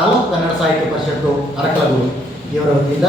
ತಾಲೂಕು ಕನ್ನಡ ಸಾಹಿತ್ಯ ಪರಿಷತ್ತು ಅರಕಲಗೂರು ಇವರ ವತಿಯಿಂದ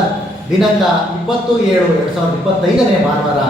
ದಿನಾಂಕ ಇಪ್ಪತ್ತು ಏಳು ಎರಡು ಸಾವಿರದ ಇಪ್ಪತ್ತೈದನೇ ಭಾನುವಾರ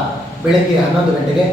ಬೆಳಗ್ಗೆ ಹನ್ನೊಂದು ಗಂಟೆಗೆ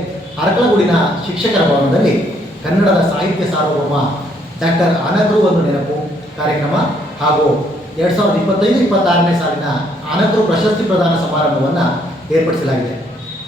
ಅರಕಲಗೂಡಿನ ಶಿಕ್ಷಕರ ಭವನದಲ್ಲಿ ಕನ್ನಡದ ಸಾಹಿತ್ಯ ಸಾರ್ವಭೌಮ ಡಾಕ್ಟರ್ ಅನಗರು ಒಂದು ನೆನಪು ಕಾರ್ಯಕ್ರಮ ಹಾಗೂ ಎರಡು ಸಾವಿರದ ಇಪ್ಪತ್ತೈದು ಇಪ್ಪತ್ತಾರನೇ ಸಾಲಿನ ಅನಗರು ಪ್ರಶಸ್ತಿ ಪ್ರದಾನ ಸಮಾರಂಭವನ್ನು ಏರ್ಪಡಿಸಲಾಗಿದೆ.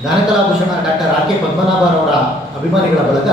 ಗಾನಕಲಾಭೂಷಣ ಡಾಕ್ಟರ್ ಆರ್ ಕೆ ಪದ್ಮನಾಭರವರ ಅಭಿಮಾನಿಗಳ ಬಳಗ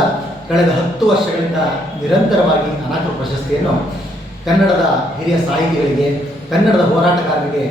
ಕಳೆದ ಹತ್ತು ವರ್ಷಗಳಿಂದ ನಿರಂತರವಾಗಿ ಅನಾಥರು ಪ್ರಶಸ್ತಿಯನ್ನು ಕನ್ನಡದ ಹಿರಿಯ ಸಾಹಿತಿಗಳಿಗೆ, ಕನ್ನಡದ ಹೋರಾಟಗಾರರಿಗೆ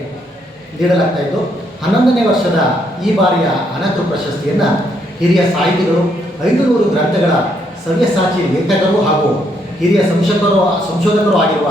ನೀಡಲಾಗ್ತಾ ಇತ್ತು ಹನ್ನೊಂದನೇ ವರ್ಷದ ಈ ಬಾರಿಯ ಅನಕೃ ಪ್ರಶಸ್ತಿಯನ್ನು ಹಿರಿಯ ಸಾಹಿತಿಗಳು ಐದು ನೂರು ಗ್ರಂಥಗಳ ಸವ್ಯಸಾಚಿ ಲೇಖಕರು ಹಾಗೂ ಹಿರಿಯ ಸಂಶೋಧಕರು ಸಂಶೋಧಕರು ಆಗಿರುವ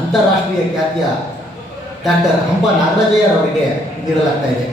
ಅಂತಾರಾಷ್ಟ್ರೀಯ ಖ್ಯಾತಿಯ ಡಾಕ್ಟರ್ ಹಂಪ ನಾಗರಾಜಯ್ಯರವರಿಗೆ ನೀಡಲಾಗ್ತಾ ಇದೆ.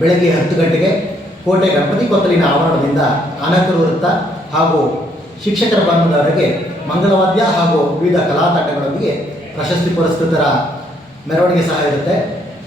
ಬೆಳಗ್ಗೆ ಹತ್ತು ಗಂಟೆಗೆ ಕೋಟೆ ಗಣಪತಿ ಕೊತ್ತಲಿನ ಆವರಣದಿಂದ ಆನಕರು ವೃತ್ತ ಹಾಗೂ ಶಿಕ್ಷಕರ ಭವನದವರೆಗೆ ಮಂಗಳವಾದ್ಯ ಹಾಗೂ ವಿವಿಧ ಕಲಾ ತಂಡಗಳೊಂದಿಗೆ ಪ್ರಶಸ್ತಿ ಪುರಸ್ಕೃತರ ಮೆರವಣಿಗೆ ಸಹ ಇರುತ್ತೆ.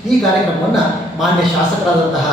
ಈ ಕಾರ್ಯಕ್ರಮವನ್ನು ಮಾನ್ಯ ಶಾಸಕರಾದಂತಹ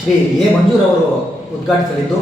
ಶ್ರೀ ಎ ಮಂಜೂರವರು ಉದ್ಘಾಟಿಸಲಿದ್ದು,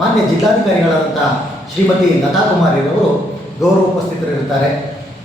ಮಾನ್ಯ ಜಿಲ್ಲಾಧಿಕಾರಿಗಳಾದಂತಹ ಶ್ರೀಮತಿ ಲತಾ ಕುಮಾರಿರವರು ಗೌರವ ಉಪಸ್ಥಿತರಿರುತ್ತಾರೆ.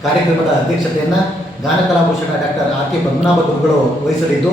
ಕಾರ್ಯಕ್ರಮದ ಅಧ್ಯಕ್ಷತೆಯನ್ನು ಗಾನಕಲಾಭೂಷಣ ಡಾಕ್ಟರ್ ಆರ್ ಕೆ ಪದ್ಮನಾಭ ಗುರುಗಳು ವಹಿಸಲಿದ್ದು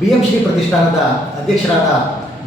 ಬಿ ಎಂ ಶ್ರೀ ಪ್ರತಿಷ್ಠಾನದ ಅಧ್ಯಕ್ಷರಾದ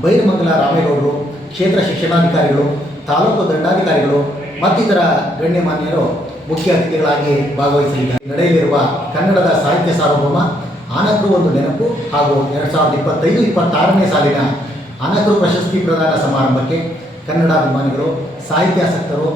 ಬೈರಮಂಗಲ ರಾಮೇಗೌಡರು, ಕ್ಷೇತ್ರ ಶಿಕ್ಷಣಾಧಿಕಾರಿಗಳು ತಾಲೂಕು ದಂಡಾಧಿಕಾರಿಗಳು ಮತ್ತಿತರ ಗಣ್ಯಮಾನ್ಯರು ಮುಖ್ಯ ಅತಿಥಿಗಳಾಗಿ ಭಾಗವಹಿಸಲಿದ್ದಾರೆ. ನಡೆಯಲಿರುವ ಕನ್ನಡದ ಸಾಹಿತ್ಯ ಸಾರ್ವಭೌಮ ಆನಕರು ಒಂದು ನೆನಪು ಹಾಗೂ ಎರಡು ಸಾವಿರದ ಇಪ್ಪತ್ತೈದು, ಇಪ್ಪತ್ತಾರನೇ ಸಾಲಿನ ಆನಕರು ಪ್ರಶಸ್ತಿ ಪ್ರದಾನ ಸಮಾರಂಭಕ್ಕೆ ಕನ್ನಡಾಭಿಮಾನಿಗಳು ಸಾಹಿತ್ಯಾಸಕ್ತರು,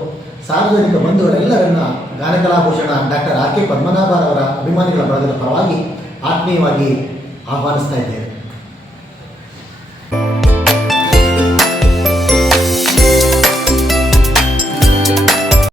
ಸಾರ್ವಜನಿಕ ಬಂಧುಗಳೆಲ್ಲರನ್ನ ಗಾನಕಲಾಭೂಷಣ ಡಾಕ್ಟರ್ ಆರ್ ಕೆ ಪದ್ಮನಾಭರವರ ಅಭಿಮಾನಿಗಳ ಬಳಗದ ಪರವಾಗಿ ಆತ್ಮೀಯವಾಗಿ ಆಹ್ವಾನಿಸ್ತಾ ಇದ್ದೇವೆ.